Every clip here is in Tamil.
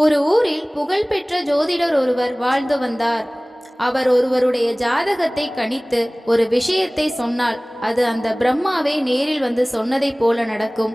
ஒரு ஊரில் புகழ்பெற்ற ஜோதிடர் ஒருவர் வாழ்ந்து வந்தார். அவர் ஒருவருடைய ஜாதகத்தை கணித்து ஒரு விஷயத்தை சொன்னால் அது அந்த பிரம்மாவே நேரில் வந்து சொன்னதைப் போல நடக்கும்.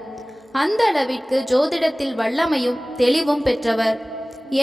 அந்த அளவிற்கு ஜோதிடத்தில் வல்லமையும் தெளிவும் பெற்றவர்.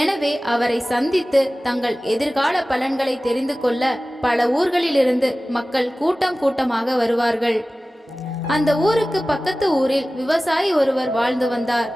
எனவே அவரை சந்தித்து தங்கள் எதிர்கால பலன்களை தெரிந்து கொள்ள பல ஊர்களிலிருந்து மக்கள் கூட்டம் கூட்டமாக வருவார்கள். அந்த ஊருக்கு பக்கத்து ஊரில் விவசாயி ஒருவர் வாழ்ந்து வந்தார்.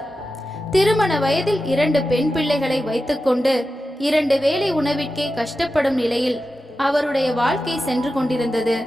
திருமண வயதில் இரண்டு பெண் பிள்ளைகளை வைத்துக்கொண்டு இரண்டு வேளை உணவிற்கே கஷ்டப்படும் நிலையில் அவருடைய வாழ்க்கை சென்று கொண்டிருந்தது.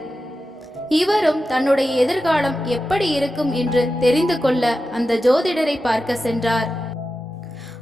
இவரும் தன்னுடைய எதிர்காலம் எப்படி இருக்கும் என்று தெரிந்து கொள்ள அந்த ஜோதிடரை பார்க்க சென்றார்.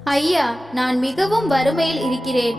ஐயா நான் மிகவும் வறுமையில் இருக்கிறேன்.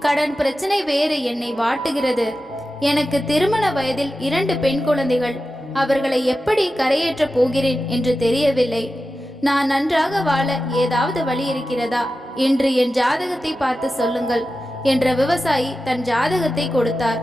கடன் பிரச்சனை வேறு என்னை வாட்டுகிறது. எனக்கு திருமண வயதில் இரண்டு பெண் குழந்தைகள். அவர்களை எப்படி கரையேற்றப் போகிறேன் என்று தெரியவில்லை. நான் நன்றாக வாழ ஏதாவது வழி இருக்கிறதா? என்று என் ஜாதகத்தை பார்த்து சொல்லுங்கள் என்ற விவசாயி தன் ஜாதகத்தை கொடுத்தார்.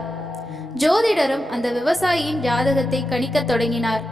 ஜோதிடரும் அந்த விவசாயியின் ஜாதகத்தை கணிக்கத் தொடங்கினார்.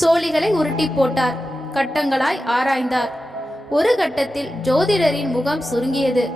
சோழிகளை உருட்டி போட்டார் கட்டங்களாய் ஆராய்ந்தார். ஒரு கட்டத்தில் ஜோதிடரின் முகம் சுருங்கியது.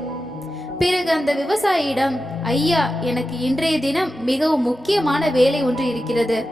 பிறகு அந்த விவசாயியிடம் ஐயா எனக்கு இன்றைய தினம் மிகவும் முக்கியமான வேலை ஒன்று இருக்கிறது.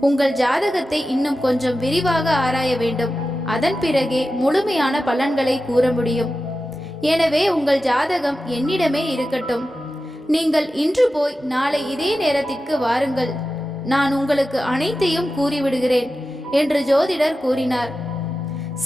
உங்கள் ஜாதகத்தை இன்னும் கொஞ்சம் விரிவாக ஆராய வேண்டும். அதன் பிறகே முழுமையான பலன்களை கூற முடியும். எனவே உங்கள் ஜாதகம் என்னிடமே இருக்கட்டும். நீங்கள் இன்று போய் நாளை இதே நேரத்திற்கு வாருங்கள். நான் உங்களுக்கு அனைத்தையும் கூறிவிடுகிறேன் என்று ஜோதிடர் கூறினார்.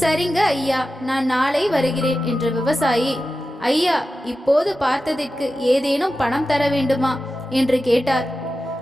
சரிங்க ஐயா நான் நாளை வருகிறேன் என்ற விவசாயி. ஐயா இப்போது பார்த்ததற்கு ஏதேனும் பணம் தர வேண்டுமா என்று கேட்டார்.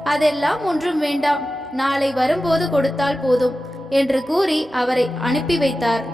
அதெல்லாம் ஒன்றும் வேண்டாம் நாளை வரும்போது கொடுத்தால் போதும் என்று கூறி அவரை அனுப்பி வைத்தார்.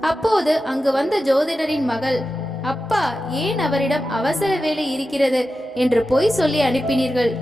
அப்போது அங்கு வந்த ஜோதிடரின் மகள் அப்பா ஏன் அவரிடம் அவசர வேலை இருக்கிறது என்று பொய் சொல்லி அனுப்பினீர்கள்.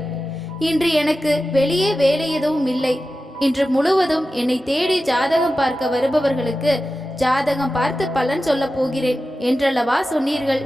இன்று எனக்கு வெளியே வேலை எதுவும் இல்லை. இன்று முழுவதும் என்னை தேடி ஜாதகம் பார்க்க வருபவர்களுக்கு ஜாதகம் பார்த்து பலன் சொல்ல போகிறேன் என்றல்லவா சொன்னீர்கள்?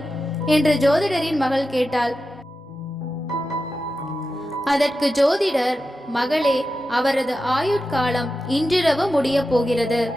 என்று ஜோதிடரின் மகள் கேட்டாள். அதற்கு ஜோதிடர் மகளே அவரது ஆயுட்காலம் இன்றிரவு முடிய போகிறது.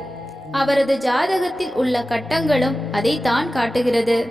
அவரது ஜாதகத்தில் உள்ள கட்டங்களும் அதைத்தான் காட்டுகிறது.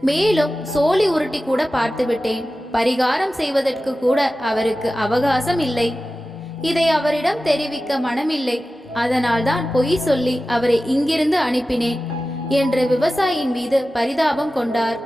மேலும் சோழி உருட்டி கூட பார்த்துவிட்டேன். பரிகாரம் செய்வதற்கு கூட அவருக்கு அவகாசம் இல்லை. இதை அவரிடம் தெரிவிக்க மனமில்லை. அதனால்தான் பொய் சொல்லி அவரை இங்கிருந்து அனுப்பினேன் என்று விவசாயியின் மீது பரிதாபம் கொண்டார்.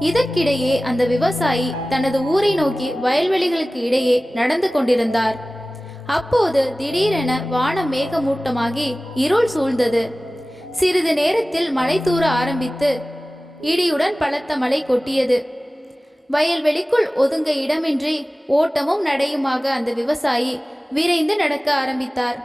இதற்கிடையே அந்த விவசாயி தனது ஊரை நோக்கி வயல்வெளிகளுக்கு இடையே நடந்து கொண்டிருந்தார். அப்போது திடீரென வானம் மேகமூட்டமாகி இருள் சூழ்ந்தது. சிறிது நேரத்தில் மழை தூர ஆரம்பித்து இடியுடன் பலத்த மழை கொட்டியது. வயல்வெளிக்குள் ஒதுங்க இடமின்றி ஓட்டமும் நடையுமாக அந்த விவசாயி விரைந்து நடக்க ஆரம்பித்தார்.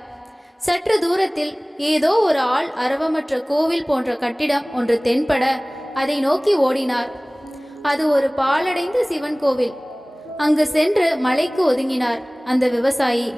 சற்று தூரத்தில் ஏதோ ஒரு ஆள் அரவமற்ற கோவில் போன்ற கட்டிடம் ஒன்று தென்பட அதை நோக்கி ஓடினார். அது ஒரு பாழடைந்த சிவன் கோவில். அங்கு சென்று மலைக்கு ஒதுங்கினார் அந்த விவசாயி.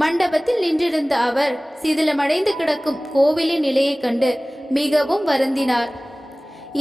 மண்டபத்தில் நின்றிருந்த அவர் சிதிலமடைந்து கிடக்கும் கோவிலின் நிலையைக் கண்டு மிகவும் வருந்தினார்.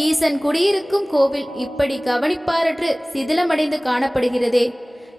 ஈசன் குடியிருக்கும் கோவில் இப்படி கவனிப்பாரற்று சிதிலமடைந்து காணப்படுகிறதே.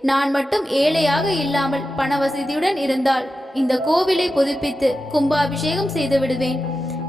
நான் மட்டும் ஏழையாக இல்லாமல் பண வசதியுடன் இருந்தால் இந்த கோவிலை புதுப்பித்து கும்பாபிஷேகம் செய்து விடுவேன்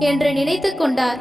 என்று நினைத்து கொண்டார்.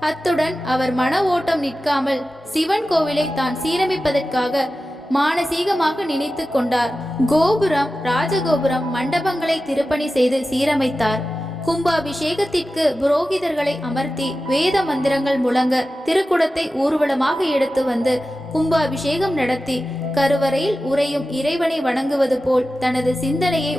அத்துடன் அவர் மன ஓட்டம் நிற்காமல் சிவன் கோவிலை தான் சீரமைப்பதற்காக மானசீகமாக நினைத்து கொண்டார். கோபுரம் ராஜகோபுரம் மண்டபங்களை திருப்பணி செய்து சீரமைத்தார். கும்பாபிஷேகத்திற்கு புரோகிதர்களை அமர்த்தி வேத மந்திரங்கள் முழங்க திருக்குடத்தை ஊர்வலமாக எடுத்து வந்து கும்பாபிஷேகம் நடத்தி கருவறையில் உறையும் இறைவனை வணங்குவது போல் தனது சிந்தனையை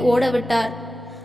ஓடவிட்டார்.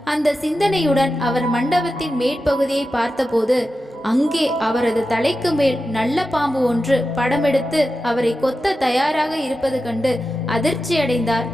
அந்த சிந்தனையுடன் அவர் மண்டபத்தின் மேற்பகுதியை பார்த்தபோது அங்கே அவரது தலைக்கு மேல் நல்ல பாம்பு ஒன்று படமெடுத்து அவரை கொத்த தயாராக இருப்பது கண்டு அதிர்ச்சி அடைந்தார்.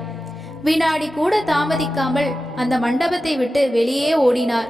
வினாடி கூட தாமதிக்காமல் அந்த மண்டபத்தை விட்டு வெளியே ஓடினார்.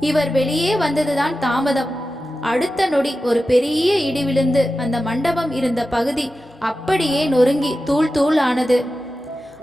இவர் வெளியே வந்ததுதான் தாமதம். அடுத்த நொடி ஒரு பெரிய இடி விழுந்து அந்த மண்டபம் இருந்த பகுதி அப்படியே நொறுங்கி தூள் தூள் ஆனது.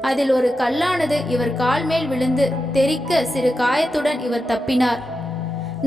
அதில் ஒரு கல்லானது இவர் கால் மேல் விழுந்து தெறிக்க சிறு காயத்துடன் இவர் தப்பினார்.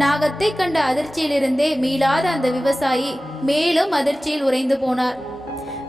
நாகத்தை கண்ட அதிர்ச்சியிலிருந்தே மீளாத அந்த விவசாயி மேலும் அதிர்ச்சியில் உறைந்து போனார்.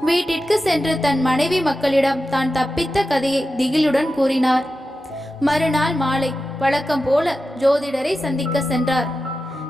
வீட்டிற்கு சென்று தன் மனைவி மக்களிடம் தான் தப்பித்த கதையை திகிலுடன் கூறினார். மறுநாள் மாலை வழக்கம் போல ஜோதிடரை சந்திக்க சென்றார்.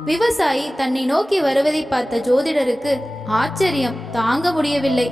விவசாயி தன்னை நோக்கி வருவதை பார்த்த ஜோதிடருக்கு ஆச்சரியம் தாங்க முடியவில்லை.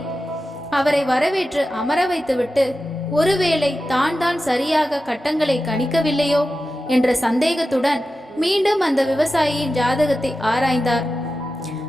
அவரை வரவேற்று அமர வைத்துவிட்டு ஒருவேளை தான் தான் சரியாக கட்டங்களை கணிக்கவில்லையோ? என்ற சந்தேகத்துடன் மீண்டும் அந்த விவசாயியின் ஜாதகத்தை ஆராய்ந்தார்.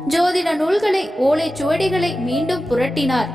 ஜோதிட நூல்களை ஓலை சுவடிகளை மீண்டும் புரட்டினார்.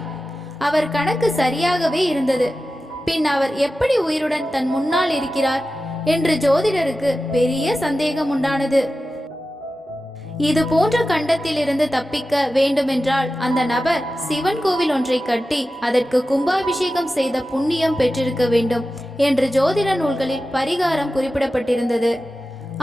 அவர் கணக்கு சரியாகவே இருந்தது. பின் அவர் எப்படி உயிருடன் தன் முன்னால் இருக்கிறார் என்று ஜோதிடருக்கு பெரிய சந்தேகம் உண்டானது இது போன்ற கண்டத்திலிருந்து தப்பிக்க வேண்டுமென்றால் அந்த நபர் சிவன் கோவில் ஒன்றை கட்டி அதற்கு கும்பாபிஷேகம் செய்த புண்ணியம் பெற்றிருக்க வேண்டும் என்று ஜோதிட நூல்களில் பரிகாரம் குறிப்பிடப்பட்டிருந்தது.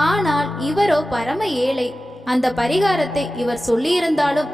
ஆனால் இவரோ பரம ஏழை. அந்த பரிகாரத்தை இவர் சொல்லியிருந்தாலும்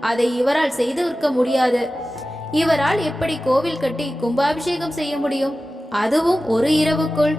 அதை இவரால் செய்திருக்க முடியாது. இவரால் எப்படி கோவில் கட்டி கும்பாபிஷேகம் செய்ய முடியும்? அதுவும் ஒரு இரவுக்குள்.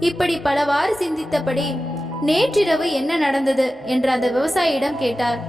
இப்படி பலவாறு சிந்தித்தபடி நேற்றிரவு என்ன நடந்தது என்று அந்த விவசாயியிடம் கேட்டார்.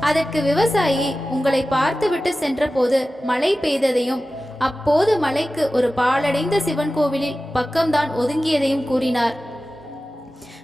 அதற்கு விவசாயி உங்களை பார்த்துவிட்டு சென்றபோது மழை பெய்ததையும் அப்போது மலைக்கு ஒரு பாழடைந்த சிவன் கோவிலில் பக்கம்தான் ஒதுங்கியதையும் கூறினார்.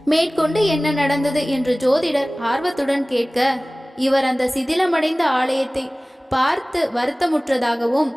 மேற்கொண்டு என்ன நடந்தது என்று ஜோதிடர் ஆர்வத்துடன் கேட்க இவர் அந்த சிதிலமடைந்த ஆலயத்தை பார்த்து வருத்தமுற்றதாகவும்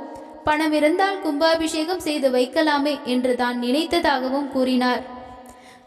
பணம் இருந்தால் கும்பாபிஷேகம் செய்து வைக்கலாமே என்று தான் நினைத்ததாகவும் கூறினார்.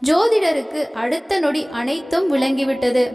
ஜோதிடருக்கு அடுத்த நொடி அனைத்தும் விளங்கிவிட்டது.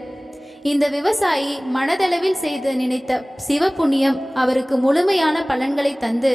இந்த விவசாயி மனதளவில் செய்து நினைத்த சிவபுண்ணியம் அவருக்கு முழுமையான பலன்களை தந்து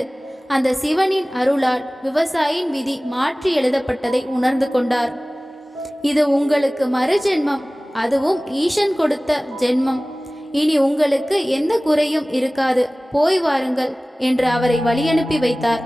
அந்த சிவனின் அருளால் விவசாயியின் விதி மாற்றி எழுதப்பட்டதை உணர்ந்து கொண்டார். இது உங்களுக்கு மறு ஜென்மம் அதுவும் ஈசன் கொடுத்த ஜென்மம். இனி உங்களுக்கு எந்த குறையும் இருக்காது போய் வாருங்கள் என்று அவரை வழியனுப்பி வைத்தார்.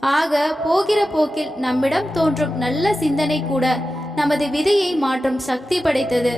ஆக போகிற போக்கில் நம்மிடம் தோன்றும் நல்ல சிந்தனை கூட நமது விதையை மாற்றும் சக்தி படைத்தது.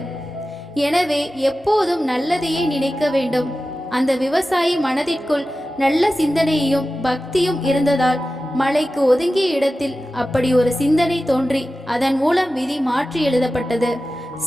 எனவே எப்போதும் நல்லதையே நினைக்க வேண்டும். அந்த விவசாயி மனதிற்குள் நல்ல சிந்தனையும் பக்தியும் இருந்ததால் மலைக்கு ஒதுங்கிய இடத்தில் அப்படி ஒரு சிந்தனை தோன்றி அதன் மூலம் விதி மாற்றி எழுதப்பட்டது.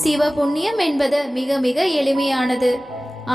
சிவபுண்ணியம் என்பது மிக மிக எளிமையானது.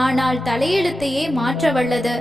ஆனால் தலையெழுத்தையே மாற்ற வல்லது.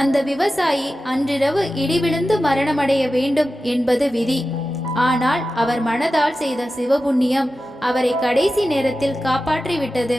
அந்த விவசாயி அன்றிரவு இடிவிழுந்து மரணமடைய வேண்டும் என்பது விதி. ஆனால் அவர் மனதால் செய்த சிவபுண்ணியம் அவரை கடைசி நேரத்தில் காப்பாற்றிவிட்டது.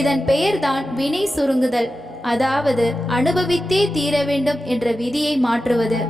இதன் பெயர்தான் வினை சுருங்குதல் அதாவது அனுபவித்தே தீர வேண்டும் என்ற விதியை மாற்றுவது.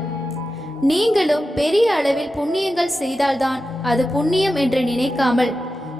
நீங்களும் பெரிய அளவில் புண்ணியங்கள் செய்தால்தான் அது புண்ணியம் என்று நினைக்காமல்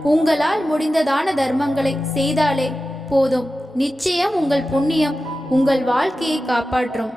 உங்களால் முடிந்ததான தர்மங்களை செய்தாலே போதும். நிச்சயம் உங்கள் புண்ணியம் உங்கள் வாழ்க்கையை காப்பாற்றும்.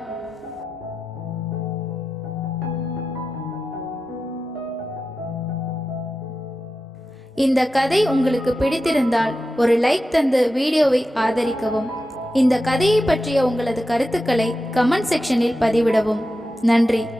இந்த கதை உங்களுக்கு பிடித்திருந்தால் ஒரு லைக் தந்து வீடியோவை ஆதரிக்கவும். இந்த கதையை பற்றிய உங்களது கருத்துக்களை கமெண்ட் செக்ஷனில் பதிவிடவும். நன்றி.